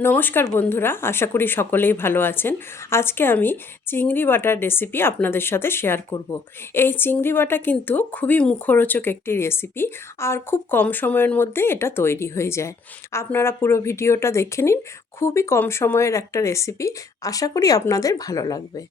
নমস্কার বন্ধুরা, আশা করি সকলেই ভালো আছেন। আজকে আমি চিংড়ি বাটার রেসিপি আপনাদের সাথে শেয়ার করব। এই চিংড়ি বাটা কিন্তু খুবই মুখরোচক একটি রেসিপি আর খুব কম সময়ের মধ্যে এটা তৈরি হয়ে যায়। আপনারা পুরো ভিডিওটা দেখে নিন, খুবই কম সময়ের একটা রেসিপি। আশা করি আপনাদের ভালো লাগবে।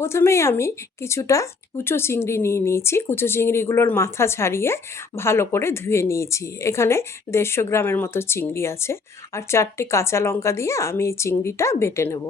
প্রথমেই আমি কিছুটা কুচো চিংড়ি নিয়ে নিয়েছি। কুচো চিংড়িগুলোর মাথা ছাড়িয়ে ভালো করে ধুয়ে নিয়েছি। এখানে দেড়শো গ্রামের মতো চিংড়ি আছে। আর চারটে কাঁচা লঙ্কা দিয়ে আমি এই চিংড়িটা বেটে নেব।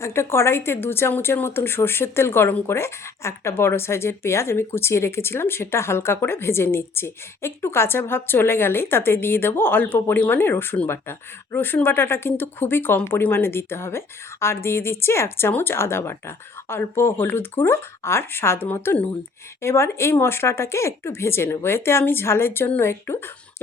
একটা কড়াইতে দু চামচের মতন সর্ষের তেল গরম করে একটা বড় সাইজের পেঁয়াজ আমি কুচিয়ে রেখেছিলাম, সেটা হালকা করে ভেজে নিচ্ছি। একটু কাঁচা ভাব চলে গেলেই তাতে দিয়ে দেবো অল্প পরিমাণে রসুন বাটা। রসুন বাটাটা কিন্তু খুবই কম পরিমাণে দিতে হবে। আর দিয়ে দিচ্ছি এক চামচ আদা বাটা। অল্প হলুদ গুঁড়ো আর স্বাদ মতো নুন। এবার এই মশলাটাকে একটু ভেজে নেব। এতে আমি ঝালের জন্য একটু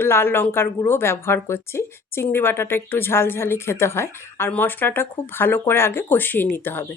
লাল লঙ্কার গুঁড়ো ব্যবহার করছি। চিংড়ি বাটাটা একটু ঝালঝালি খেতে হয়। আর মশলাটা খুব ভালো করে আগে কষিয়ে নিতে হবে।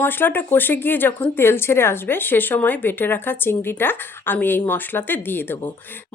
মশলাটা কষে গিয়ে যখন তেল ছেড়ে আসবে, সে সময় বেটে রাখা চিংড়িটা আমি এই মশলাতে দিয়ে দেব।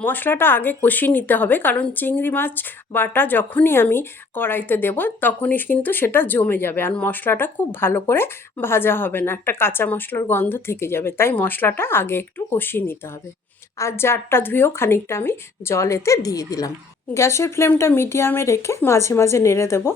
মশলাটা আগে কষিয়ে নিতে হবে, কারণ চিংড়ি মাছ বাটা যখনই আমি কড়াইতে দেব, তখনই কিন্তু সেটা জমে যাবে। আর মশলাটা খুব ভালো করে ভাজা হবে না, একটা কাঁচা মশলার গন্ধ থেকে যাবে, তাই মশলাটা আগে একটু কষিয়ে নিতে হবে। আর জারটা ধুয়েও খানিকটা আমি জল এতে দিয়ে দিলাম। গ্যাসের ফ্লেমটা মিডিয়ামে রেখে মাঝে মাঝে নেড়ে দেব।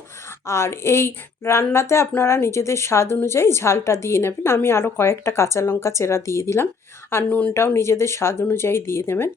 আর এই রান্নাতে আপনারা নিজেদের স্বাদ অনুযায়ী ঝালটা দিয়ে নেবেন। আমি আরও কয়েকটা কাঁচা লঙ্কা চেরা দিয়ে দিলাম। আর নুনটাও নিজেদের স্বাদ অনুযায়ী দিয়ে দেবেন।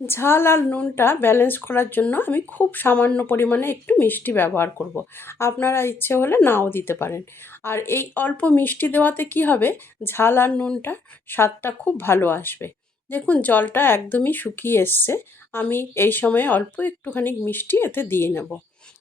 ঝাল আর নুনটা ব্যালেন্স করার জন্য আমি খুব সামান্য পরিমাণে একটু মিষ্টি ব্যবহার করব। আপনারা ইচ্ছে হলে নাও দিতে পারেন। আর এই অল্প মিষ্টি দেওয়াতে কি হবে? ঝাল আর নুনটা স্বাদটা খুব ভালো আসবে। দেখুন, জলটা একদমই শুকিয়ে এসছে। আমি এই সময়ে অল্প একটুখানি মিষ্টি এতে দিয়ে নেব।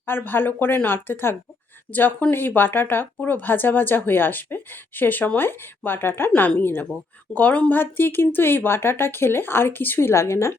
আর ভালো করে নাড়তে থাকব। যখন এই বাটাটা পুরো ভাজা ভাজা হয়ে আসবে, সে সময় বাটাটা নামিয়ে নেব। গরম ভাত দিয়ে কিন্তু এই বাটাটা খেলে আর কিছুই লাগে না।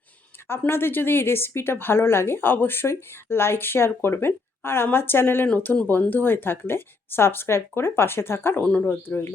আপনাদের যদি এই রেসিপিটা ভালো লাগে, অবশ্যই লাইক, শেয়ার করবেন। আর আমার চ্যানেলে নতুন বন্ধু হয়ে থাকলে সাবস্ক্রাইব করে পাশে থাকার অনুরোধ রইল।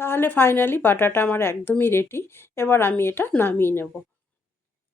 তাহলে ফাইনালি বাটাটা আমার একদমই রেডি এবার আমি এটা নামিয়ে নেব।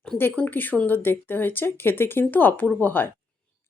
দেখুন কি সুন্দর দেখতে হয়েছে, খেতে কিন্তু অপূর্ব হয়।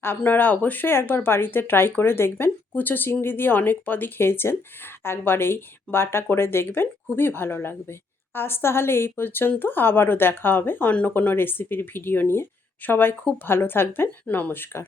আপনারা অবশ্যই একবার বাড়িতে ট্রাই করে দেখবেন, কুচো চিংড়ি দিয়ে অনেক পদই খেয়েছেন, একবার এই বাটা করে দেখবেন, খুবই ভালো লাগবে। আজ তাহলে এই পর্যন্ত, আবারও দেখা হবে অন্য কোনো রেসিপির ভিডিও নিয়ে। সবাই খুব ভালো থাকবেন, নমস্কার।